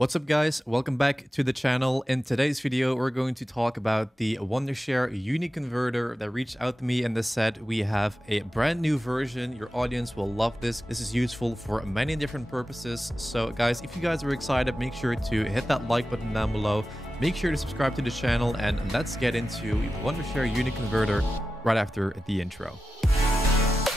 What's up guys, welcome back to the channel. In today's video, we're going to talk about the Wondershare Uniconverter that reached out to me and they said we have a brand new version. Your audience will love this. This is useful for many different purposes. So guys, if you guys are excited, make sure to hit that like button down below. Make sure to subscribe to the channel and let's get into Wondershare Uniconverter right after the intro.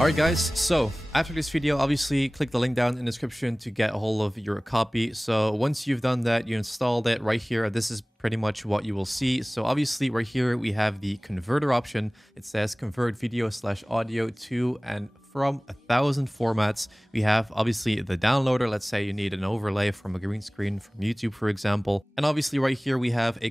Alright guys, so after this video, obviously click the link down in the description to get a hold of your copy. So once you've done that, you installed it right here. This is pretty much what you will see. So obviously right here, we have the converter option. It says convert video slash audio to and from a thousand formats. We have obviously the downloader. Let's say you need an overlay from a green screen from YouTube, for example. And obviously right here, we have a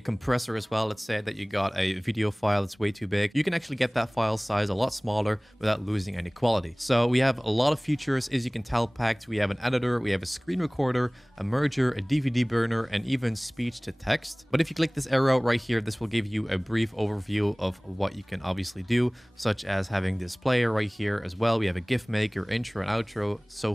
compressor as well. Let's say that you got a video file that's way too big. You can actually get that file size a lot smaller without losing any quality. So we have a lot of features, as you can tell, packed. We have an editor, we have a screen recorder, a merger, a DVD burner, and even speech to text. But if you click this arrow right here, this will give you a brief overview of what you can obviously do, such as having this player right here as well. We have a GIF maker, intro and outro, so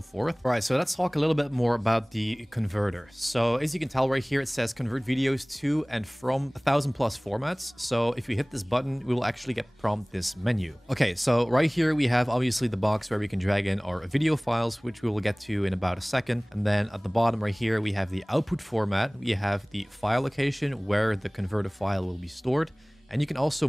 forth. All right, so let's talk a little bit more about the converter. So as you can tell right here, it says convert videos to and from a thousand plus formats. So if we hit this button, we will actually get prompt this menu. Okay, so right here we have obviously the box where we can drag in our video files, which we will get to in about a second. And then at the bottom right here, we have the output format. We have the file location where the converter file will be stored and you can also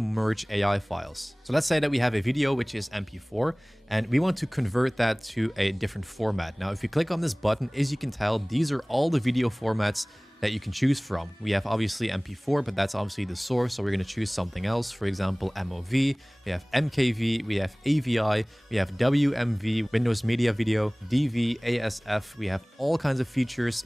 merge AI files. So let's say that we have a video which is MP4 and we want to convert that to a different format. Now, if you click on this button, as you can tell, these are all the video formats that you can choose from. We have obviously MP4, but that's obviously the source, so we're going to choose something else. For example, MOV, we have MKV, we have AVI, we have WMV, Windows Media Video, DV, ASF, we have all kinds of features,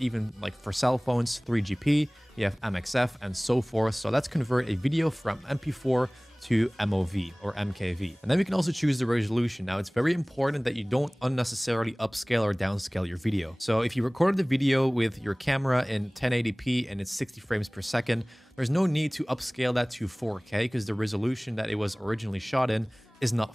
even like for cell phones, 3GP, we have MXF and so forth. So let's convert a video from MP4 to MOV or MKV. And then we can also choose the resolution. Now, it's very important that you don't unnecessarily upscale or downscale your video. So if you recorded the video with your camera in 1080p and it's 60 frames per second, there's no need to upscale that to 4K because the resolution that it was originally shot in is not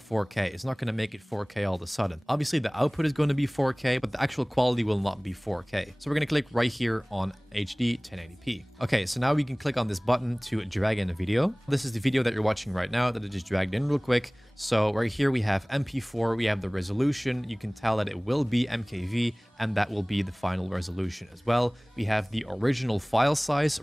4K. It's not going to make it 4K all of a sudden. Obviously, the output is going to be 4K, but the actual quality will not be 4K. So we're going to click right here on HD 1080p. Okay, so now we can click on this button to drag in a video. This is the video that you're watching right now that I just dragged in real quick. So right here we have MP4, we have the resolution. You can tell that it will be MKV and that will be the final resolution as well. We have the original file size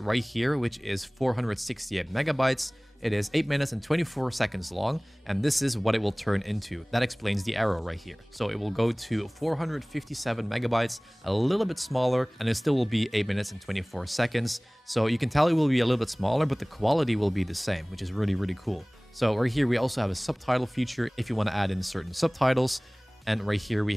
right here, which is 468 megabytes. It is 8 minutes and 24 seconds long, and this is what it will turn into. That explains the arrow right here. So it will go to 457 megabytes, a little bit smaller, and it still will be 8 minutes and 24 seconds. So you can tell it will be a little bit smaller, but the quality will be the same, which is really, really cool. So right here, we also have a subtitle feature if you want to add in certain subtitles. And right here we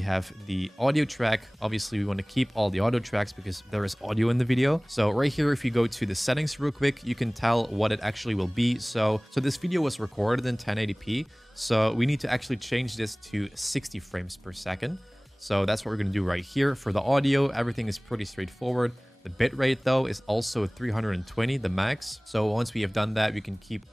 have the audio track. Obviously, we want to keep all the audio tracks because there is audio in the video. So right here, if you go to the settings real quick, you can tell what it actually will be. So, so this video was recorded in 1080p. So we need to actually change this to 60 frames per second. So that's what we're going to do right here. For the audio, everything is pretty straightforward. The bitrate though is also 320, the max. So once we have done that, we can keep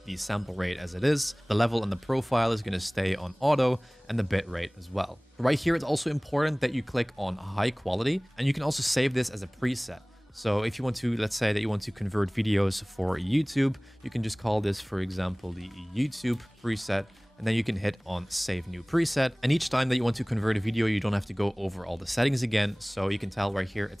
the sample rate as it is. The level and the profile is going to stay on auto and the bitrate as well. Right here, it's also important that you click on high quality and you can also save this as a preset. So if you want to, let's say that you want to convert videos for YouTube, you can just call this, for example, the YouTube preset and then you can hit on save new preset. And each time that you want to convert a video, you don't have to go over all the settings again. So you can tell right here, it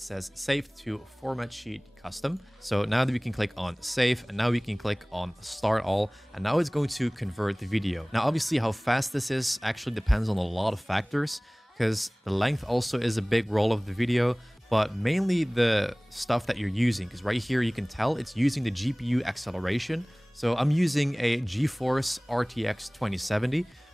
says save to format sheet custom. So now that we can click on save and now we can click on start all and now it's going to convert the video. Now, obviously how fast this is actually depends on a lot of factors because the length also is a big role of the video but mainly the stuff that you're using because right here you can tell it's using the GPU acceleration so I'm using a GeForce RTX 2070,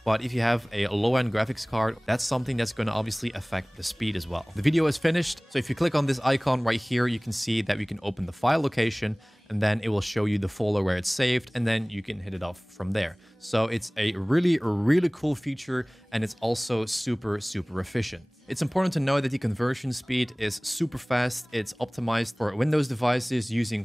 but if you have a low-end graphics card, that's something that's going to obviously affect the speed as well. The video is finished, so if you click on this icon right here, you can see that we can open the file location, and then it will show you the folder where it's saved, and then you can hit it off from there. So it's a really, really cool feature and it's also super, super efficient. It's important to know that the conversion speed is super fast. It's optimized for Windows devices using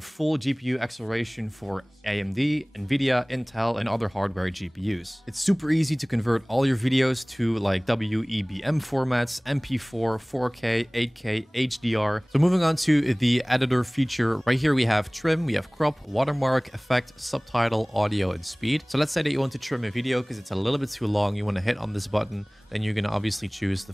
full GPU acceleration for AMD, Nvidia, Intel, and other hardware GPUs. It's super easy to convert all your videos to like WEBM formats, MP4, 4K, 8K, HDR. So moving on to the editor feature, right here we have trim, we have crop, watermark, effect, subtitle, audio, and speed. So let's say that you want to trim a video because it's a little bit too long, you want to hit on this button, then you're going to obviously choose the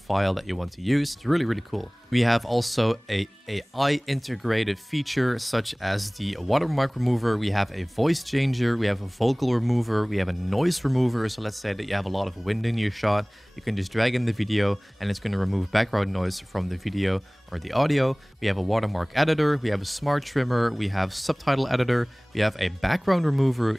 file that you want to use. It's really, really cool. We have also a AI integrated feature such as the watermark remover. We have a voice changer. We have a vocal remover. We have a noise remover. So let's say that you have a lot of wind in your shot. You can just drag in the video and it's going to remove background noise from the video or the audio. We have a watermark editor. We have a smart trimmer. We have subtitle editor. We have a background remover,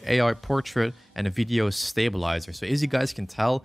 AI portrait, and a video stabilizer. So as you guys can tell,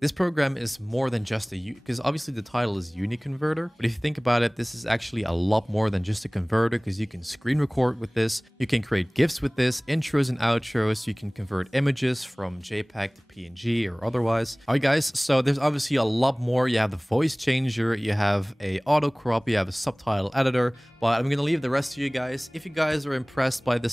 this program is more than just a, because obviously the title is Uniconverter, but if you think about it, this is actually a lot more than just a converter because you can screen record with this, you can create GIFs with this, intros and outros, you can convert images from JPEG to PNG or otherwise. Alright guys, so there's obviously a lot more. You have the voice changer, you have a auto crop, you have a subtitle editor, but I'm going to leave the rest to you guys. If you guys are impressed by this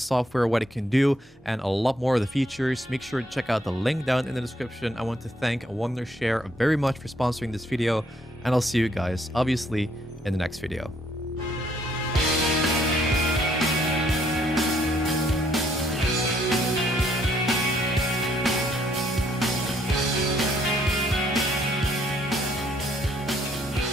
software, what it can do, and a lot more of the features, make sure to check out the link down in the description. I want to thank Wondershare very much for sponsoring this video, and I'll see you guys, obviously, in the next video.